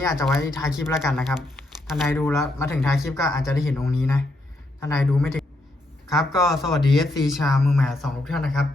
นี่อาจจะไว้ท้ายคลิปแล้วกันนะครับท่านใดดูแล้วมาถึงท้ายคลิปก็อาจจะได้เห็นองค์นี้นะท่านใดดูไม่ถึงครับก็สวัสดี FC ชาวมือใหม่สองทุกท่านนะครับ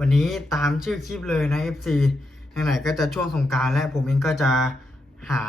วันนี้ตามชื่อคลิปเลยนะ FC ไหนๆก็จะช่วงสงการและผมเองก็จะหา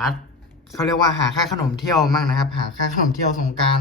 เขาเรียกว่าหาค่าขนมเที่ยวมั่งนะครับ หาค่าขนมเที่ยวสงการ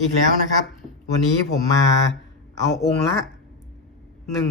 อีกแล้วนะครับ วันนี้ผมมาเอาองค์ละหนึ่ง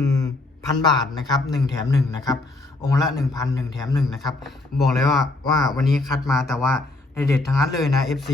พันบาทนะครับหนึ่งแถมหนึ่งนะครับองค์ละหนึ่งพันหนึ่งแถมหนึ่งนะครับบอกเลยว่าว่าวันนี้คัดมาแต่ว่าในเด็ดทั้งนั้นเลยนะ FC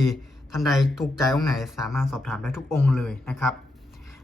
ท่านใดถูกใจองค์ไหนสามารถสอบถามได้ทุกองค์เลยนะครับ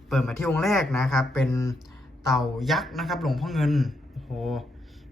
เปิดมาที่องค์แรกนะครับ เป็นเต่ายักษ์นะครับ หลวงพ่อเงินโอ้โห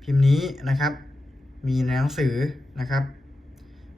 พิมพ์นี้นะครับ มีในหนังสือนะครับ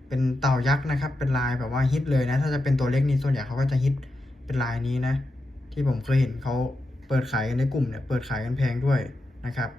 เป็นเต่ายักษ์นะครับ เป็นลายแบบว่าฮิตเลยนะ ถ้าจะเป็นตัวเล็กนี่ส่วนใหญ่เขาก็จะฮิตเป็นลายนี้นะ ที่ผมเคยเห็นเขา ปิดขายกันในกลุ่มเนี่ยเปิดขายกันแพงด้วยนะครับ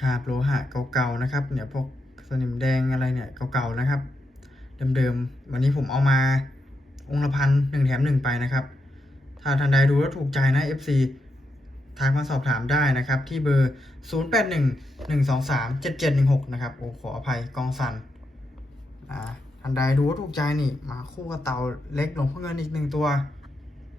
คาบโลหะเก่าๆนะครับเนี่ยพวกสนิมแดงอะไรเนี่ยเก่าๆนะครับ เดิมๆวันนี้ผมเอามาองค์ละพันหนึ่งแถมหนึ่งไปนะครับ ถ้าท่านใดดูแล้วถูกใจนะ FC ทักมาสอบถามได้นะครับ ที่เบอร์ 0 8 1 1 2 3 7 7 1 6 นะครับโอ้ขออภัยกองสันอ่าท่านใดดูว่าถูกใจนี่ มาคู่กับเต่าเล็กหลวงพ่อเงินอีกหนึ่งตัว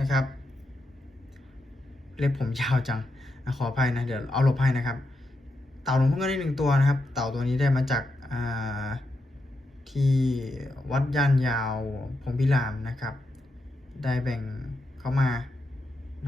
นะครับ เล็บผมยาวจังขออภัยนะเดี๋ยวเอาหลบให้นะครับ เต่าหลวงพ่อเงินอีกหนึ่งตัวนะครับ เต่าตัวนี้ได้มาจากที่วัดย่านยาวพรมพิรามนะครับ ได้แบ่งเข้ามา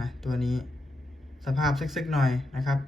นะตัวนี้สภาพซึกๆหน่อยนะครับ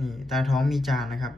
นี่ตาท้องมีจานนะครับ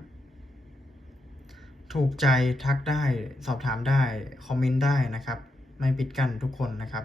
ถูกใจทักได้สอบถามได้ คอมเมนต์ได้นะครับ ไม่ปิดกั้นทุกคนนะครับ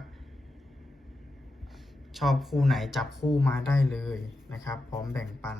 ชอบคู่ไหนจับคู่มาได้เลยนะครับ พร้อมแบ่งปัน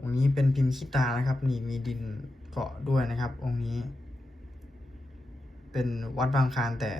องค์นี้เป็นพิมพ์ขี้ตานะครับ นี่มีดินเกาะด้วยนะครับ องค์นี้ เป็นวัดบางคานแต่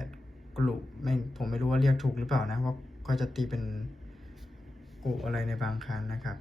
กลุไม่ผมไม่รู้ว่าเรียกถูกหรือเปล่านะว่าก็จะตีเป็นกุอะไรในบางคานนะครับ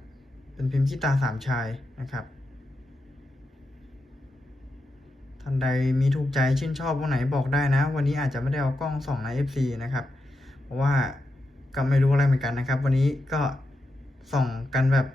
เป็นพิมพ์ขี้ตาสามชายนะครับท่านใดมีถูกใจชื่นชอบวันไหนบอกได้นะ วันนี้อาจจะไม่ได้เอากล้องส่องใน FC นะครับ เพราะว่า ก็ไม่รู้อะไรเหมือนกันนะครับ วันนี้ก็ส่องกันแบบ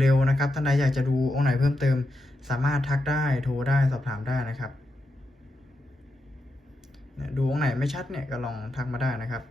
เร็วๆนะครับท่านใดอยากจะดูองค์ไหนเพิ่มเติม สามารถทักได้โทรได้สอบถามได้นะครับดูองค์ไหนไม่ชัดเนี่ยก็ลองทักมาได้นะครับ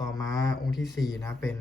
ต่อมาองค์ที่สี่นะเป็น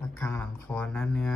ระฆังหลังคอนนะเนื้อ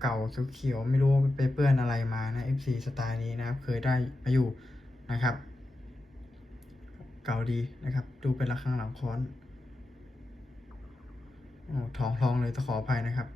เก่าๆเขียวๆไม่รู้ไปเปื้อนอะไรมานะ F4 สไตล์นี้นะครับ เคยได้มาอยู่นะครับ เก่าดีนะครับ ดูเป็นระฆังหลังค้อนโอ้ทองทองเลยต้องขออภัยนะครับ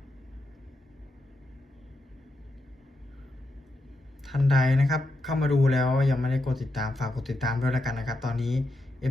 ทันใดนะครับ เข้ามาดูแล้วยังไม่ได้กดติดตามฝากกดติดตามด้วยล้วกันนะครับ ตอนนี้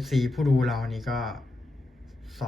FC ผู้ดูเรานี่ก็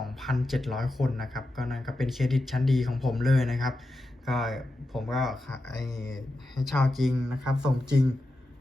2,700 คนนะครับ ก็นั่นก็เป็นเครดิตชั้นดีของผมเลยนะครับ ก็ผมก็ให้เช่าจริงนะครับ ส่งจริง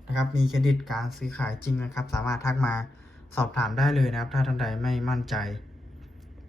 นะครับ มีเครดิตการซื้อขายจริงนะครับ สามารถทักมา สอบถามได้เลยนะครับ ถ้าท่านใดไม่มั่นใจ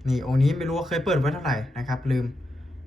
นี่องค์นี้ไม่รู้ว่าเคยเปิดไว้เท่าไหร่นะครับ ลืม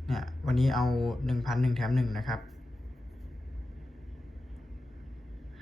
เนี่ยวันนี้เอา1,001แถม1นะครับ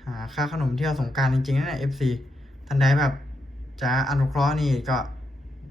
หาค่าขนมเที่ยวสงการจริงๆนะเนี่ย FC ท่านใดแบบจะอนุเคราะห์นี่ก็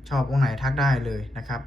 ชอบองค์ไหนทักได้เลยนะครับ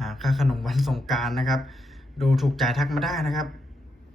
หาค่าขนมวันสงการนะครับ ดูถูกใจทักมาได้นะครับ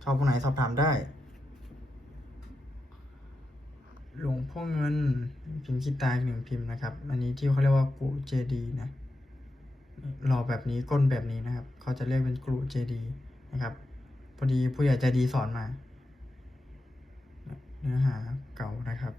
ชอบองค์ไหนสอบถามได้ หลวงพ่อเงินพิมพ์คิดตายหนึ่งพิมพ์นะครับ อันนี้ที่เขาเรียกว่ากุเจดีนะหล่อแบบนี้ก้นแบบนี้นะครับ เขาจะเรียกเป็นกรุเจดีนะครับ พอดีผู้ใหญ่ใจดีสอนมา เนื้อหาเก่านะครับ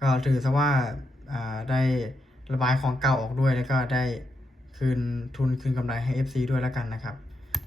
ก็ถือซะว่าได้ระบายของเก่าออกด้วยแล้วก็ได้คืนทุนคืนกำไรให้ FC ด้วยแล้วกันนะครับ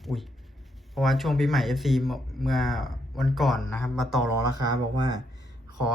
อุ้ยเพราะว่าช่วงปีใหม่ FC เมื่อเมื่อวันก่อนนะครับ มาต่อรองราคาบอกว่า ขอ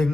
ดึง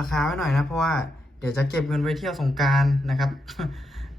ราคาไว้หน่อยนะ เพราะว่าเดี๋ยวจะเก็บเงินไว้เที่ยวสงการนะครับ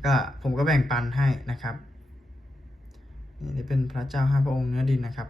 ก็ผมก็แบ่งปันให้นะครับนี่เป็นพระเจ้าห้าพระองค์เนื้อดินนะครับ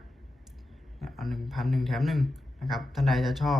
เอาหนึ่งพันหนึ่งแถมหนึ่งนะครับท่านใดจะชอบ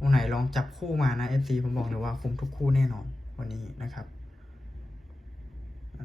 องค์ไหนลองจับคู่มานะ FC ผมบอกเลยว่าคุ้มทุกคู่แน่นอนวันนี้นะครับ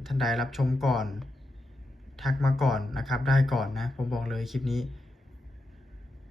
ท่านใดรับชมก่อน ทักมาก่อนนะครับ ได้ก่อนนะ ผมบอกเลยคลิปนี้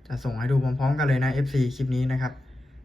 จะส่งให้ดูพร้อมๆกันเลยนะ FC คลิปนี้นะครับ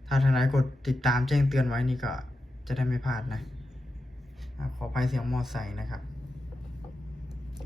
ถ้าท่านใดกดติดตามแจ้งเตือนไว้นี่ก็จะได้ไม่พลาดนะขออภัยเสียงมอไซค์นะครับ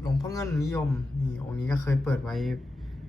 หลวงพ่อเงินนิยมนี่องค์นี้ก็เคยเปิดไว้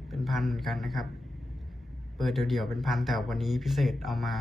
เป็นพันเหมือนกันนะครับ เปิดเดี่ยวๆเป็นพันแต่วันนี้พิเศษเอามา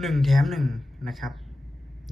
หนึ่งแถมหนึ่งนะครับ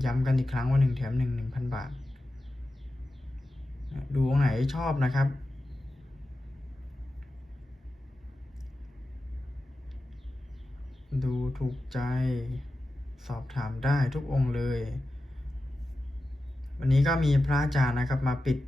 ย้ำกันอีกครั้งว่าหนึ่งแถมหนึ่งหนึ่งพันบาท ดูองค์ไหนชอบนะครับ ดูถูกใจ สอบถามได้ทุกองค์เลย วันนี้ก็มีพระอาจารย์นะครับมาปิด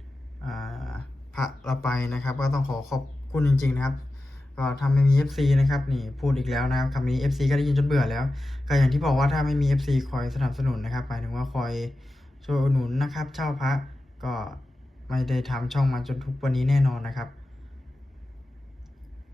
พระเราไปนะครับ ก็ต้องขอขอบคุณจริง ๆ นะครับ ก็ทำไม่มี FC นะครับนี่พูดอีกแล้วนะครับคำนี้ FC ก็ได้ยินจนเบื่อแล้ว ก็อย่างที่บอกว่าถ้าไม่มี FC คอยสนับสนุนนะครับหมายถึงว่าคอยช่วยอุดหนุนนะครับ เช่าพระก็ไม่ได้ทำช่องมาจนทุกวันนี้แน่นอนนะครับ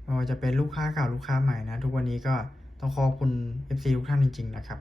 ไม่ว่าจะเป็นลูกค้าเก่าลูกค้าใหม่นะ ทุกวันนี้ก็ ต้องขอบคุณ FC ทุกท่านจริง ๆ นะครับ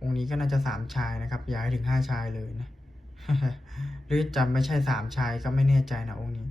องค์นี้ก็น่าจะสามชายนะครับ ย้ายถึงห้าชายเลยนะ หรือจำไม่ใช่สามชายก็ไม่แน่ใจนะองค์นี้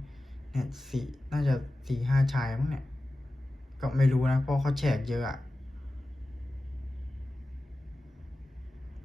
เนี่ยสี่น่าจะสี่ห้าชายมั้งเนี่ย ก็ไม่รู้นะ เพราะเขาแฉกเยอะอะ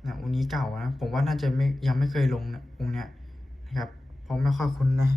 นะองค์นี้เก่านะ ผมว่าน่าจะไม่ยังไม่เคยลงนะองค์เนี้ยนะครับ เพราะไม่ค่อยคุ้นนะ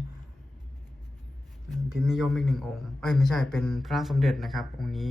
พิมพ์นิยมอีกหนึ่งองค์ เอ้ยไม่ใช่เป็นพระสมเด็จนะครับ องค์นี้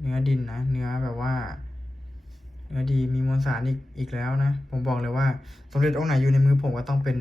เนื้อดินนะ เนื้อแบบว่า เนื้อดีมีมวลสารอีกอีกแล้วนะ ผมบอกเลยว่า สมเด็จองค์ไหนอยู่ในมือผมก็ต้องเป็น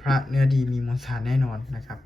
พระเนื้อดีมีมวลสารแน่นอนนะครับ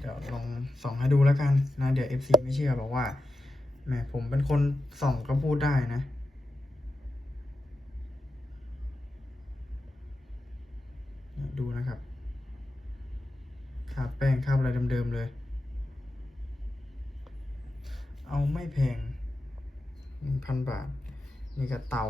เดี๋ยวลองส่องให้ดูแล้วกันนะ เดี๋ยว FC ไม่เชื่อบอกว่าแหมผมเป็นคนส่องก็พูดได้นะดูนะครับ คราบแป้งคราบอะไรเดิมๆเลย เอาไม่แพงหนึ่งพันบาท นี่ก็เตา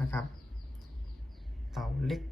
นะครับ เตาเล็ก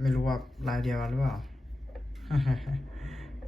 ไม่รู้ว่าลายเดียวกันหรือเปล่า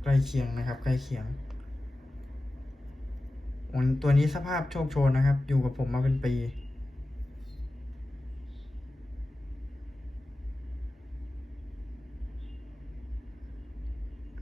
ใกล้เคียงนะครับ ใกล้เคียงตัวนี้สภาพโชคโชนนะครับ อยู่กับผมมาเป็นปี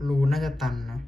รูน่าจะตันนะ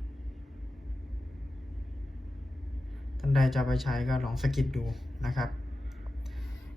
ท่านใดจะไปใช้ก็ลองสกิดดูนะครับ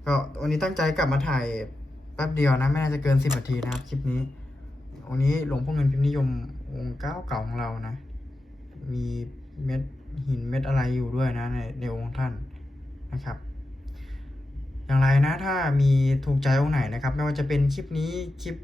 ก็วันนี้ตั้งใจกลับมาถ่ายแป๊บเดียวนะ ไม่น่าจะเกินสิบนาทีนะครับคลิปนี้วันนี้หลวงพ่อเงินพิมพ์นิยมองค์เก้าเก่าของเรานะ มีเม็ดหินเม็ดอะไรอยู่ด้วยนะในในองค์ท่านนะครับ อย่างไรนะถ้ามีถูกใจองค์ไหนนะครับ ไม่ว่าจะเป็นคลิปนี้คลิป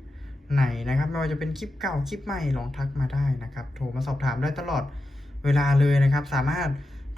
ไหนนะครับ ไม่ว่าจะเป็นคลิปเก่าคลิปใหม่ลองทักมาได้นะครับ โทรมาสอบถามได้ตลอดเวลาเลยนะครับ สามารถ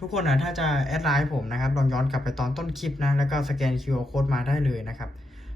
ทุกคนนะถ้าจะแอดไลน์ผมนะครับ ลองย้อนกลับไปตอนต้นคลิปนะ แล้วก็สแกน QR code มาได้เลยนะครับ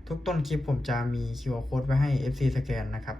ทุกต้นคลิปผมจะมี QR code ไว้ให้ FC สแกนนะครับ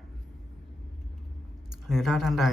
หรือถ้าท่านใด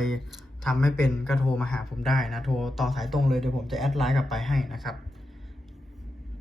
ทำไม่เป็นก็โทรมาหาผมได้นะ โทรต่อสายตรงเลยเดี๋ยวผมจะแอดไลน์กลับไปให้นะครับ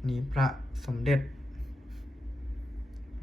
นี่พระสมเด็จ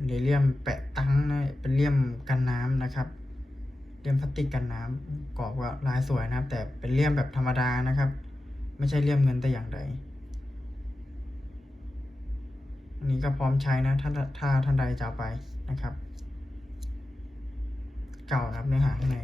เลี่ยมแปะตั้งนะเป็นเลี่ยมกันน้ำนะครับเลี่ยมพลาสติกกันน้ำกรอบก็ลายสวยนะครับ แต่เป็นเลี่ยมแบบธรรมดานะครับ ไม่ใช่เลี่ยมเงินแต่อย่างใดอันนี้ก็พร้อมใช้นะถ้าถ้าท่านใดจะเอาไปนะครับ เก่านะครับเนื้อหาข้างใน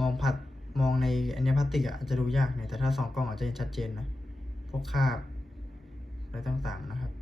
มองผัดมองในอันนี้พลาสติกอะอาจจะดูยากหน่อยแต่ถ้าสองกล้องอาจจะเห็นชัดเจนนะพวกคราบอะไรต่างๆนะครับ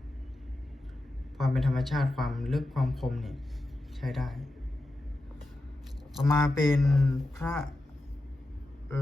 ความเป็นธรรมชาติความลึกความคมนี่ใช้ได้ ต่อมาเป็นพระ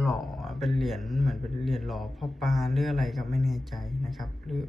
หล่อเป็นเหรียญเหมือนเป็นเหรียญหล่อพ่อปลาหรืออะไรก็ไม่แน่ใจนะครับ หรือ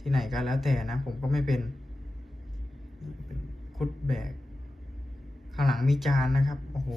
ที่ไหนก็แล้วแต่นะ ผมก็ไม่เป็นเป็นคุดแบก ข้างหลังมีจานนะครับ โอ้โห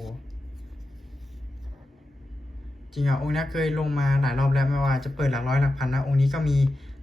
จริงอะองค์นี้เคยลงมาหลายรอบแล้วไม่ว่าจะเปิดหลักร้อยหลักพันนะ องค์นี้ก็มี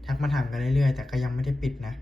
ทักมาถามกันเรื่อยๆ แต่ก็ยังไม่ได้ปิดนะ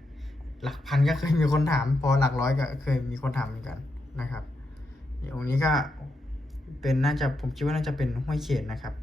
หลักพันก็เคยมีคนถาม พอหลักร้อยก็เคยมีคนถามเหมือนกันนะครับองค์นี้ก็เป็นน่าจะผมคิดว่าน่าจะเป็นห้วยเขตนะครับ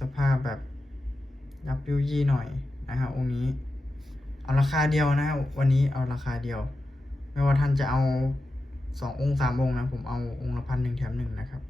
สภาพแบบยับยุยี่หน่อยนะครับองค์นี้ เอาราคาเดียวนะวันนี้เอาราคาเดียว ไม่ว่าท่านจะเอาสององค์สามองค์นะผมเอาองค์ละพันหนึ่งแถมหนึ่งนะครับ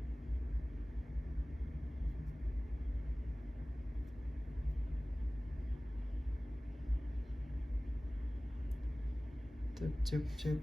จึ๊บจึ๊บจึ๊บ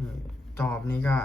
นี่ตอบนี้ก็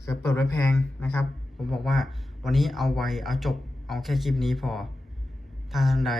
เคยเปิดไว้แพงนะครับ ผมบอกว่าวันนี้เอาไวเอาจบเอาแค่คลิปนี้พอ ถ้าท่านใด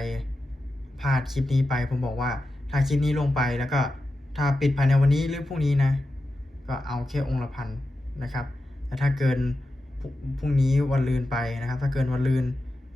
พลาดคลิปนี้ไป ผมบอกว่าถ้าคลิปนี้ลงไปแล้วก็ถ้าปิดภายในวันนี้หรือพรุ่งนี้นะ ก็เอาแค่องค์ละพันนะครับ แต่ถ้าเกินพรุ่งพรุ่งนี้วันลืนไปนะครับ ถ้าเกินวันลืน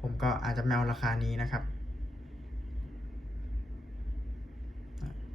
ผมก็อาจจะแมวราคานี้นะครับ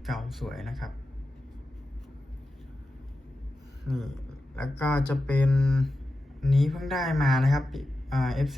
เก่าสวยนะครับ นี่ แล้วก็จะเป็นนี้เพิ่งได้มานะครับอ่า FC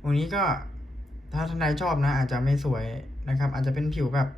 ตรงนี้ก็ถ้าท่านใดชอบนะ อาจจะไม่สวยนะครับ อาจจะเป็นผิวแบบ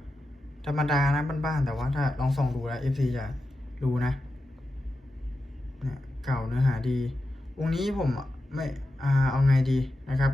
ธรรมดานะบ้านๆแต่ว่าถ้าลองส่องดูแล้ว FC จะรู้นะเนี่ยเก่าเนื้อหาดีวงนี้ผมไม่อ่าเอาไงดีนะครับ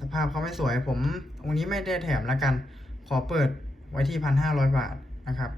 สภาพเขาไม่สวยผมองค์นี้ไม่ได้แถมแล้วกัน ขอเปิด ไว้ที่พันห้าร้อยบาทนะครับ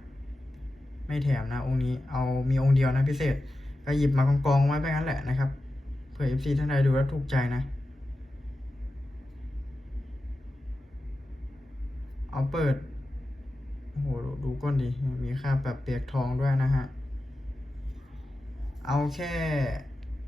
ไม่แถมนะองค์นี้เอามีองค์เดียวนะพิเศษ ก็หยิบมากองกองไว้ไปงั้นแหละนะครับเผื่อ FC ท่านใดดูแล้วถูกใจนะ เอาเปิดโอ้โหดูก้นดีมีค่าแบบเปียกทองด้วยนะฮะ เอาแค่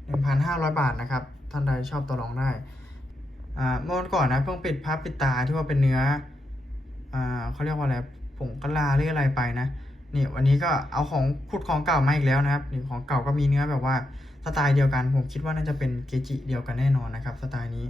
หนึ่งพันห้าร้อยบาทนะครับ ท่านใดชอบต่อรองได้ อ่าเมื่อก่อนนะเพิ่งปิดพับปิดตาที่ว่าเป็นเนื้อ อ่าเขาเรียกว่าอะไรผงกะลาหรืออะไรไปนะนี่วันนี้ก็เอาของขุดของเก่ามาอีกแล้วนะครับนี่ของเก่าก็มีเนื้อแบบว่าสไตล์เดียวกัน ผมคิดว่าน่าจะเป็นเกจิเดียวกันแน่นอนนะครับสไตล์นี้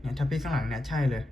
เนี่ยถ้าพี่ข้างหลังเนี่ยใช่เลย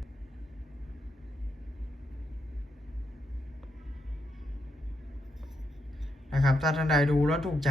นะครับถ้าท่านใดดูแล้วถูกใจ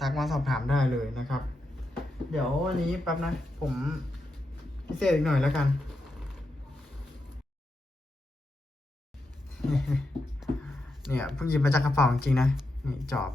ทักมาสอบถามได้เลยนะครับ เดี๋ยววันนี้แป๊บนะ ผมพิเศษอีกหน่อยแล้วกัน เนี่ยเพิ่งหยิบมาจากกระเป๋าจริงๆนะ นี่จอบ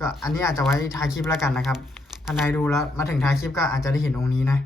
ก็อันนี้อาจจะไว้ท้ายคลิปแล้วกันนะครับท่านใดดูแล้วมาถึงท้ายคลิปก็อาจจะได้เห็นองค์นี้นะ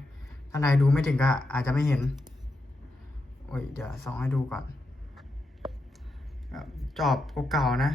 ท่านใดดูไม่ถึงก็อาจจะไม่เห็น โอ้ยเดี๋ยวส่องให้ดูก่อนจอบเก่าๆนะ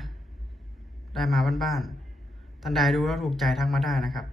ได้มาบ้านๆท่านใดดูแล้วถูกใจทักมาได้นะครับ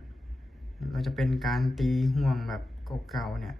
มันจะเป็นการตีห่วงแบบเก่าๆเนี่ย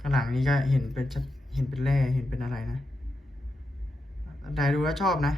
ข้างหลังนี้ก็เห็นเป็นชัด เห็นเป็นแร่เห็นเป็นอะไรนะท่านใดดูแล้วชอบนะ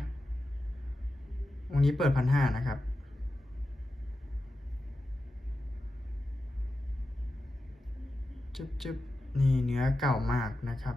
องค์นี้เปิดพันห้านะครับ จึ๊บจึ๊บนี่เนื้อเก่ามากนะครับ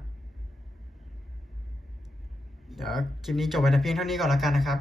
เดี๋ยวคลิปนี้จบไปแต่เพียงเท่านี้ก่อนล้วกันนะครับ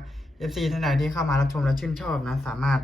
FC ท่านใดที่เข้ามารับชมและชื่นชอบนะ สามารถ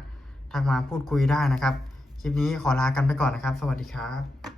ทักมาพูดคุยได้นะครับ คลิปนี้ขอลากันไปก่อนนะครับ สวัสดีครับ